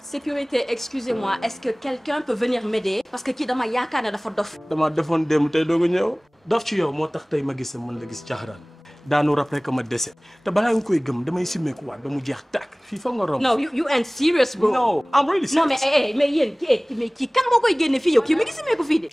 sécurité excusez-moi est-ce que quelqu'un peut venir m'aider? Parce que kii dama yaakaar ne dafa dof. Dama defoon démb tey doog a ñëw. Dof ci yow moo tax tey ma gis mën la gis jaxaraan daanu rappelé que ma dese. Te balaa nga koy gëm damay simmeeku waat ba mu jeex tàkk. Fii foog nga romb. Non you you ain't serious bro. No I'm really non serious. mais eh eh mais yéen kii eh mais kii kan moo koy génne fii yow? Kii mi ngi simeeku fii de.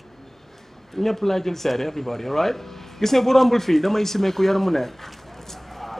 Ñëpp laa jël seere everybody alright gis nga bu rombul fii damay simmeeku yaramu ne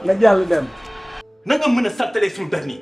nga jàll dem. Na nga mën a saltalee suñu dar nii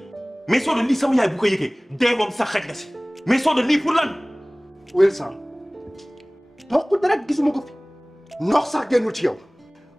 mais soo doon lii sama yaay bu ko yëgee dee moom sax xaj na si mais soo doon lii pour lan Wilson. Donc dara gisuma ko fi ndox sax génnul ci yow.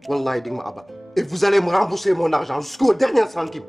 Wallahi di nga ma abal et vous allez me rembourser mon argent jusqu'au dernier centime.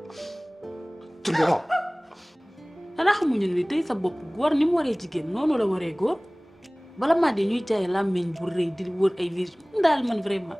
Tout le monde xanaa xamuñu ne tey sa bopp góor ni mu waree jigéen noonu la waree góor. Bala maa de ñuy jaay làmmiñ bu rëy di wër ay virgule daal man vraiment.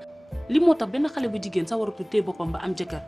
Li moo tax benn xale bu jigéen sa waratu téye boppam ba am jëkkër.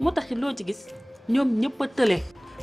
Moo tax it loo ci gis? Ñoom ñëpp a tële.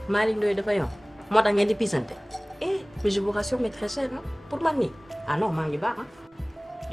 Malick Ndoye dafa yow moo tax ngeen di pisante. Eh mais je vous rassure mais très cher pour man nii ah non maa ngi baax ah.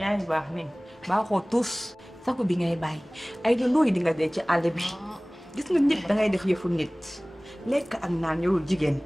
Yaa ngi baax ni baaxoo tous saku bi ngay bàyyi. Ay da looy di nga dee ci àll bi. Gis nga nit da ngay def yëfu nit. Lekk ak naan yorul jigéen.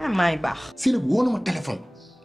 Ah maa ngi baax. Siré woo na ma téléphone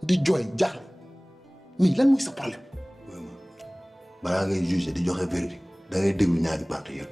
di jooy jaaxle. Mais lan mooy sa problème. balaa ngay jugé di joxe verdict da ngay déglu ñaari parti yëpp.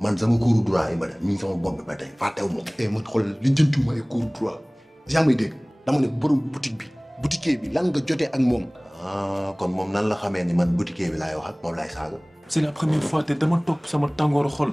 Man sama cours droit yi ma def mi ngi sama bopp bi ba tey fàttewu ma ko. eh ma xool li jëntuwuma ay cours droit. Yaa may dégg dama ne borom boutique bi boutiquier bi lan nga jotee ak moom? ah kon moom nan la xamee ni man boutiquier bi laay wax ak moom laay saaga? c'est la première fois te dama topp sama tàngooru xol.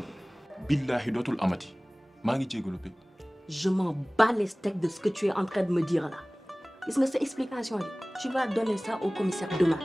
Billaahi dootul amati. Maa ngi jégalu bi je m'en bats les steaks de ce que tu es en train de me dire là. Gis nga sa explication yi? Tu vas donner ça au commissaire demain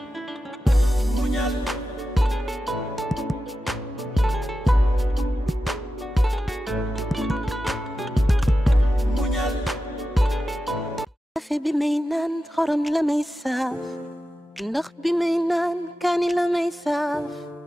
café bi may naan xorom la may saaf ndox bi may naan kaani la may saaf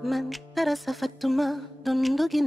man dara safatuma dundu gi